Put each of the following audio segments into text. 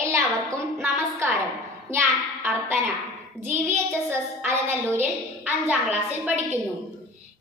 എല്ലാവർക്കും നമസ്കാരം. ഞാൻ Arthana G V H S S അലനല്ലൂരിൽ അഞ്ചാം ക്ലാസ്സിൽ പഠിക്കുന്നു.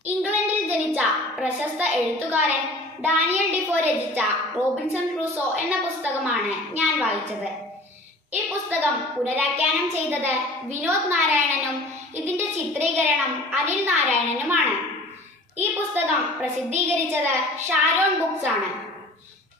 ഇംഗ്ലണ്ടിൽ ജനിച്ച പ്രശസ്ത എഴുത്തുകാരൻ ഡാനിയൽ ഡിഫോ രചിച്ച റോബിൻസൺ ക്രൂസോ എന്ന പുസ്തകമാണ് ഞാൻ വായിച്ചത്. ഈ പുസ്തകം പുനരാഖ്യാനം ചെയ്തത് വിനോദ് നാരായണനും ഇതിന്റെ ചിത്രീകരണം അനിൽ നാരായണനുമാണ്. ഈ പുസ്തകം പ്രസിദ്ധീകരിച്ചത് ഷാരോൺ ബുക്സ് ആണ്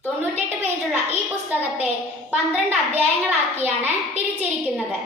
തൊണ്ണൂറ്റെട്ട് പേജുള്ള ഈ പുസ്തകത്തെ പന്ത്രണ്ട് അധ്യായങ്ങളാക്കിയാണ് തിരിച്ചിരിക്കുന്നത്.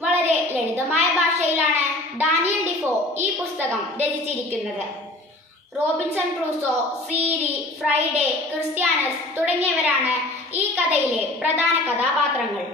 വളരെ ലളിതമായ ഭാഷയിലാണ് ഡാനിയൽ ഡിഫോ ഈ പുസ്തകം രചിച്ചിരിക്കുന്നത്. റോബിൻസൺ ക്രൂസോ സീരി ഫ്രൈഡേ ക്രിസ്ത്യാനസ് തുടങ്ങിയവരാണ് ഈ കഥയിലെ പ്രധാന കഥാപാത്രങ്ങൾ.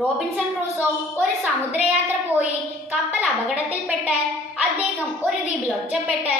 റോബിൻസൺ ക്രൂസോ ഒരു സമുദ്രയാത്ര പോയി കപ്പൽ അപകടത്തിൽപ്പെട്ട് അദ്ദേഹം ഒരു ദ്വീപിൽ ഒറ്റപ്പെട്ട്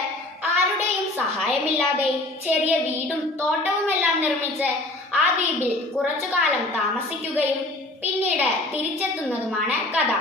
ആരുടെയും സഹായമില്ലാതെ ചെറിയ വീടും തോട്ടവുമെല്ലാം നിർമ്മിച്ച് ആ ദ്വീപിൽ കുറച്ചു കാലം താമസിക്കുകയും പിന്നീട് തിരിച്ചെത്തുന്നതുമാണ് കഥ.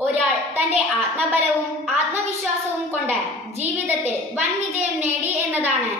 ഒരാൾ തന്റെ ആത്മബലവും ആത്മവിശ്വാസവും കൊണ്ട് ജീവിതത്തിൽ വൻ വിജയം നേടി എന്നതാണ്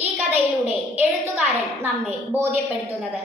ഈ കഥയിലൂടെ എഴുത്തുകാരൻ നമ്മെ ബോധ്യപ്പെടുത്തുന്നത്.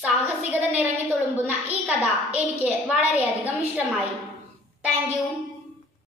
സാഹസികത നിറഞ്ഞു തുളുമ്പുന്ന ഈ കഥ എനിക്ക് വളരെയധികം ഇഷ്ടമായി. താങ്ക്